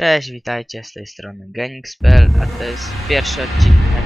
Cześć, witajcie z tej strony Genix.pl, a to jest pierwszy odcinek.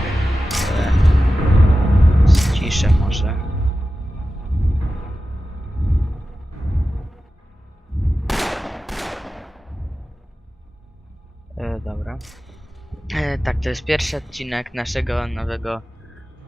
Ściszę może. E, dobra. E, tak, to jest pierwszy odcinek naszego nowego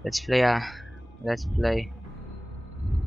Let's Playa. Let's Play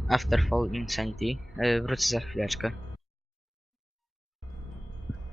Afterfall Insanity. E, wrócę za chwileczkę.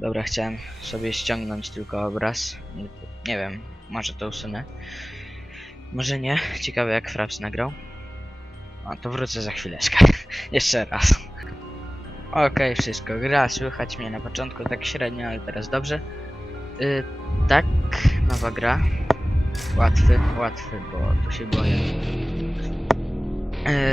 Dobra, chciałem sobie ściągnąć tylko obraz. Nie, wiem, może to usunę. Może nie. Ciekawe jak Fraps nagrał. A to wrócę za chwileczkę. Jeszcze raz. Okej, wszystko gra. Słychać mnie na początku tak średnio, ale teraz dobrze. Y, tak, nowa gra. Łatwy, łatwy, bo tu się boję.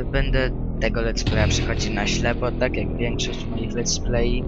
Y, będę tego let's playa przechodzić na ślepo, tak jak większość moich let's play.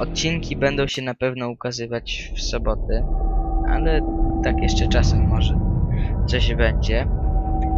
Odcinki będą się na pewno ukazywać w soboty, ale tak jeszcze czasem może coś będzie.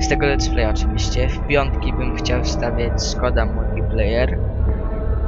Z tego let's play oczywiście. W piątki bym chciał wstawiać Skoda multiplayer.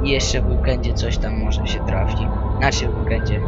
I jeszcze w weekendzie coś tam może się trafi. Znaczy w weekendzie.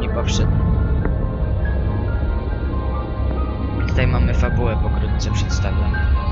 Nie powszedł. Tutaj mamy fabułę pokrótce przedstawioną.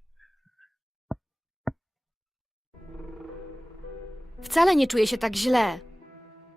Wcale nie czuję się tak źle.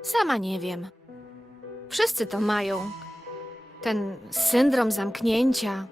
Sama nie wiem. Wszyscy to mają. Ten syndrom zamknięcia.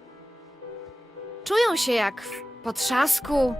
Czują się jak w potrzasku,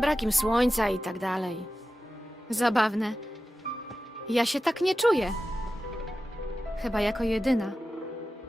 brakiem słońca i tak dalej. Zabawne. Ja się tak nie czuję. Chyba jako jedyna.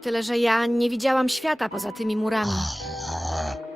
Tyle, że ja nie widziałam świata poza tymi murami.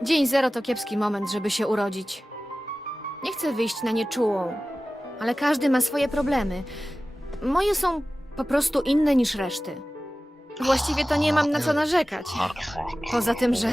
Dzień zero to kiepski moment, żeby się urodzić. Nie chcę wyjść na nieczułą, ale każdy ma swoje problemy. Moje są po prostu inne niż reszty. Właściwie to nie mam na co narzekać. Poza tym, że.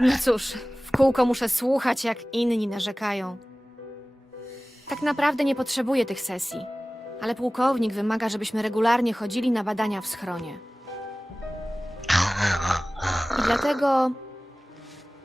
No cóż, w kółko muszę słuchać, jak inni narzekają. Tak naprawdę nie potrzebuję tych sesji, ale pułkownik wymaga, żebyśmy regularnie chodzili na badania w schronie. I dlatego.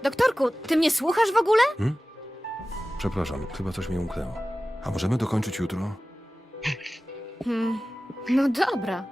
Doktorku, ty mnie słuchasz w ogóle? Przepraszam, chyba coś mi umknęło. A możemy dokończyć jutro? Hmm, no dobra.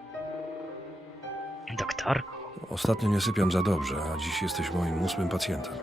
Doktorku. Ostatnio nie sypiam za dobrze, a dziś jesteś moim ósmym pacjentem.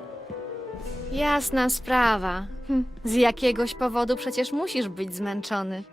Jasna sprawa. Hm, Z jakiegoś powodu przecież musisz być zmęczony.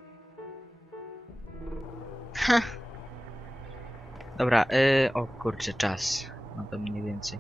Dobra, y, o kurczę, czas. No to mniej więcej.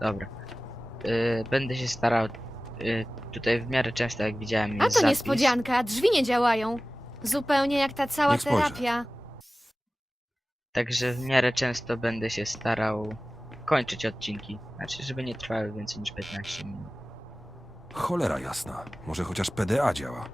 Dobra. Y, będę się starał y, tutaj w miarę często, jak widziałem, A jest to zapis. niespodzianka, drzwi nie działają. Zupełnie jak ta cała Niech spojrzę. terapia. Także w miarę często będę się starał kończyć odcinki. Znaczy, żeby nie trwały więcej niż 15 minut. Cholera jasna. Może chociaż PDA działa.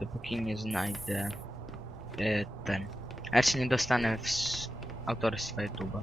Dopóki nie znajdę y, ten. Znaczy nie dostanę w autorstwa YouTube'a.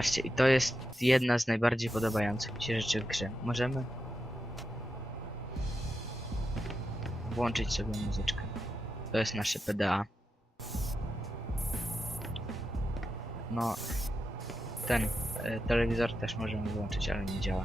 Patrzcie, i to jest jedna z najbardziej podobających mi się rzeczy w grze. Możemy włączyć sobie muzyczkę. To jest nasze PDA. No, ten y, telewizor też możemy włączyć, ale nie działa.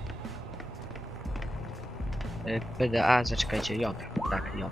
Y, PDA, zaczekajcie, J, tak, J.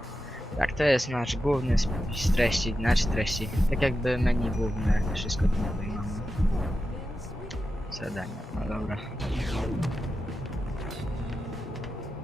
Tak, to jest nasz główny spis treści, znaczy treści, tak jakby menu główne, wszystko tutaj mamy. Zadania, no dobra.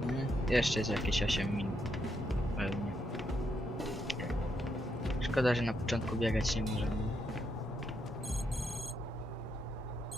Mm, Jeszcze jest jakieś 8 minut, pewnie. Szkoda, że na początku biegać nie możemy.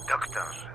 Doktorze,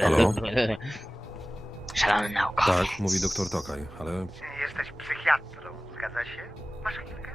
Halo? Szalony naukowiec. Tak, mówi doktor Tokaj, ale jesteś psychiatrą, zgadza się? Masz chwilkę?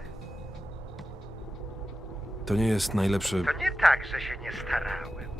to nie jest najlepszy... To nie tak, że się nie starałem.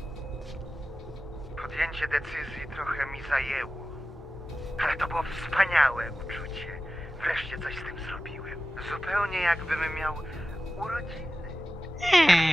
Podjęcie decyzji trochę mi zajęło. Ale to było wspaniałe uczucie. Wreszcie coś z tym zrobiłem. Zupełnie jakbym miał urodziny.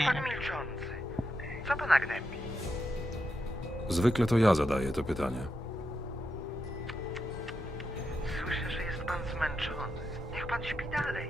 Pan milczący. Co pana gnębi? Zwykle to ja zadaję to pytanie. Słyszę, że jest pan zmęczony. Niech pan śpi dalej.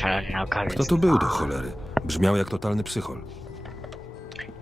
Szalony. Kto to był do cholery? Brzmiał jak totalny psychol.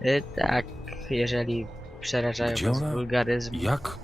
Y, tak, jeżeli przerażają Gdzie was ona? wulgaryzm, Jak?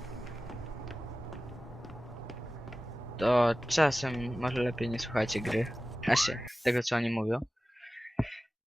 to czasem może lepiej nie słuchajcie gry. Znaczy, tego co oni mówią.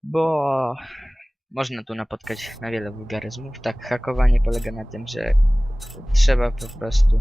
Bo można tu napotkać na wiele wulgaryzmów. Tak, hakowanie polega na tym, że trzeba po prostu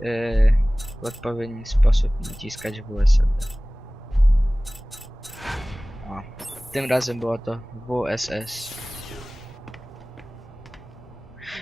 yy, w odpowiedni sposób naciskać WSD. O, tym razem było to WSS.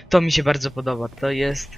To mi się bardzo podoba. To jest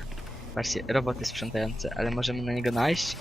Patrzcie, roboty sprzątające, ale możemy na niego najść.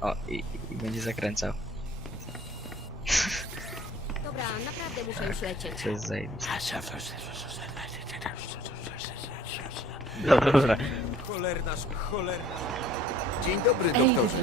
O, i, i będzie zakręcał. Dobra, naprawdę muszę już lecieć. To jest zajebiste. Dobra, Dzień dobry, doktorze.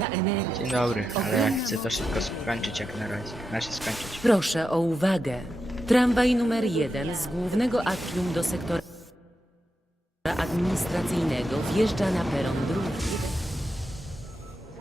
dzień dobry, ale ja chcę to szybko skończyć jak na razie. Znaczy skończyć. Proszę o uwagę. Tramwaj numer jeden z głównego atrium do sektora administracyjnego wjeżdża na peron drugi.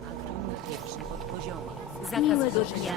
Atrium na pierwszym podpoziomie. Zakaz Miłego dnia.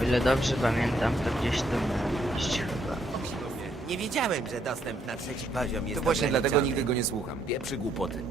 O ile dobrze pamiętam, to gdzieś tu miał iść chyba. Nie wiedziałem, że dostęp na trzeci poziom jest To właśnie dlatego ograniczony. nigdy go nie słucham. Pieprzy głupoty.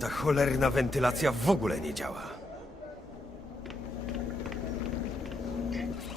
Ta cholerna wentylacja w ogóle nie działa.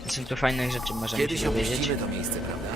Są tu fajne rzeczy, możemy Kiedyś się dowiedzieć. opuścimy to miejsce, prawda?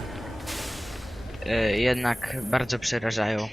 E, jednak bardzo przerażają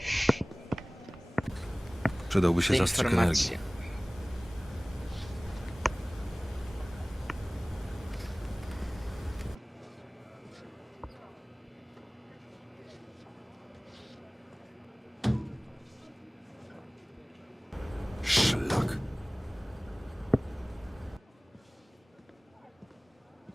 Przydałby się te zastrzyk energii. informacje.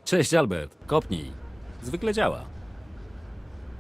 Cześć Albert, kopnij. Zwykle działa.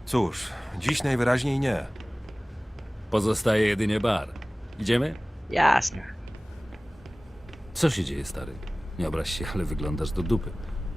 Cóż, dziś najwyraźniej nie. Pozostaje jedynie bar. Idziemy? Jasne. Co się dzieje, stary? Nie obraź się, ale wyglądasz do dupy.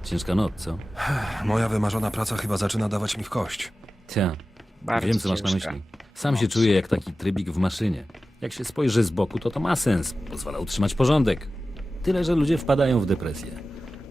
Ciężka noc, co? Moja wymarzona praca chyba zaczyna dawać mi w kość. Cia, Bardzo wiem co masz na ciężka. myśli. Sam się czuję jak taki trybik w maszynie. Jak się spojrzy z boku, to to ma sens. Pozwala utrzymać porządek. Tyle, że ludzie wpadają w depresję.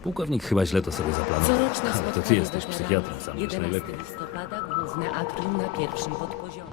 Pułkownik chyba źle to sobie zaplanował. Coroczne Ale to ty spotkanie jesteś weteranów. psychiatrą, sam wiesz 11 najlepiej. listopada główne atrium na pierwszym podpoziomie.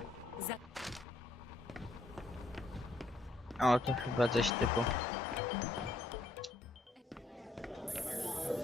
Za- O, to chyba coś typu.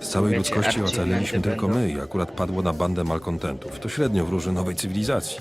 Z całej Wiecie, ludzkości ocaliliśmy tylko będą. my i akurat padło na bandę malkontentów. To średnio wróży nowej cywilizacji.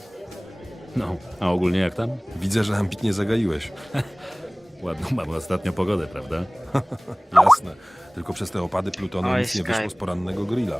No, a ogólnie jak tam? Widzę, że ambitnie zagaiłeś. Ładną mamy ostatnio pogodę, prawda? Jasne. Tylko przez te opady Plutonu Oj, nic nie Skype. wyszło z porannego grilla.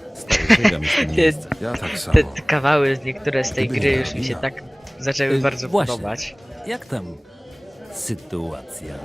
Tym Ty, miejsce. Ja tak samo. te kawały, niektóre z tej Gdyby gry nie już mi się tak zaczęły Y, bardzo właśnie. podobać. Jak tam sytuacja?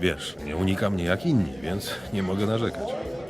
Wiesz, nie unika mnie jak inni, więc nie mogę narzekać.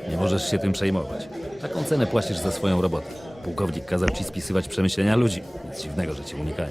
Nie możesz się tym przejmować. Taką cenę płacisz za swoją robotę. Pułkownik kazał ci spisywać przemyślenia ludzi. Nic dziwnego, że cię unikają.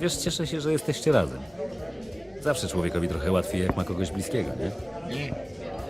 Wiesz, cieszę się, że jesteście razem. Zawsze człowiekowi trochę łatwiej, jak ma kogoś bliskiego, nie? Mm.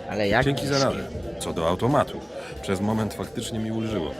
Ale jak? Dzięki za radę. Co do automatu. Przez moment faktycznie mi ulżyło.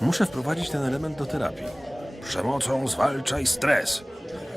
Muszę wprowadzić ten element do terapii. Przemocą zwalczaj stres.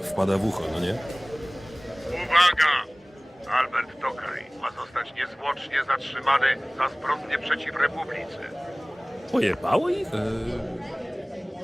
Wpada w ucho, no nie? Uwaga! Albert Tokaj ma zostać niezwłocznie zatrzymany za zbrodnie przeciw Republice. Pojebało ich? Eee,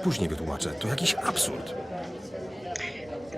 później wytłumaczę. To jakiś absurd.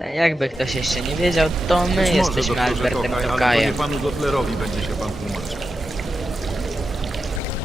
Jakby ktoś jeszcze nie wiedział, to my jesteśmy Albertem Tokajem. panu Dotlerowi będzie się pan tłumaczył.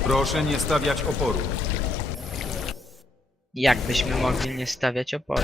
Proszę nie stawiać oporu. Jakbyśmy mogli nie stawiać oporu?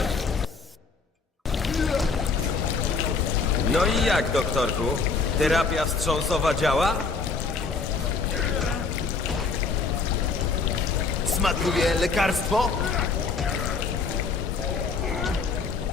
No i jak, doktorku? Terapia wstrząsowa działa? Smakuje lekarstwo?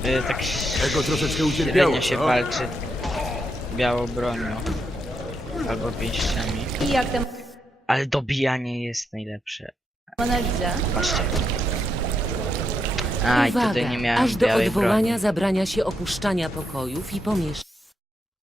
Y, tak Tego troszeczkę średnio ucierpiało, się co? walczy białą bronią. Albo pięściami. I jak tam Ale dobijanie jest najlepsze. analiza? Patrzcie. A, i Uwaga, tutaj nie miałem aż do białej odwołania broni. zabrania się opuszczania pokojów i pomieszczeń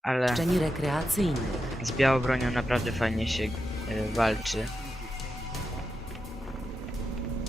Ale rekreacyjnych. z białą bronią naprawdę fajnie się y, walczy.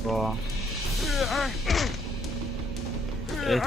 Bo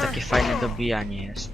takie fajne dobijanie jest.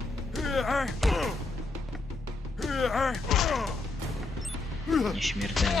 Nieśmiertelne.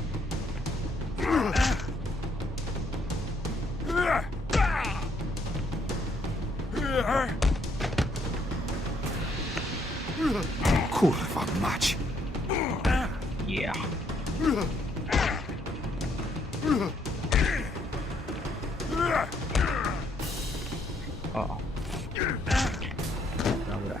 Dobra.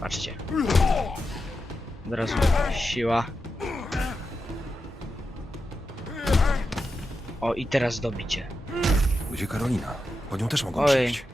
Patrzcie. Od razu siła. O, i teraz dobicie. Gdzie Karolina? Po nią też mogą Oj. przyjść.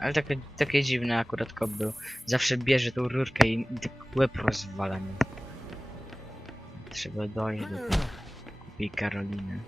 Ale takie, takie dziwne akurat kop był. Zawsze bierze tą rurkę i, i tak łeb rozwala mnie. Trzeba dojść do kupiej Karoliny.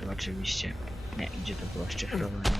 To oczywiście. Nie, gdzie to było szczefrowanie?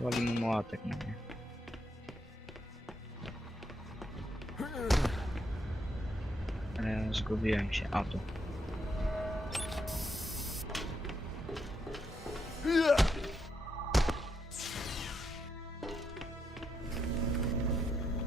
Woli mu młotek na mnie. Ale zgubiłem się. A tu.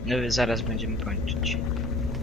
No zaraz będziemy kończyć.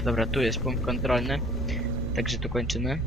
Dobra, tu jest punkt kontrolny. Także tu kończymy.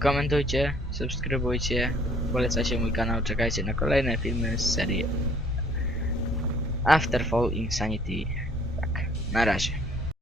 Komentujcie, subskrybujcie, polecajcie mój kanał, czekajcie na kolejne filmy z serii Afterfall Insanity. Tak, na razie.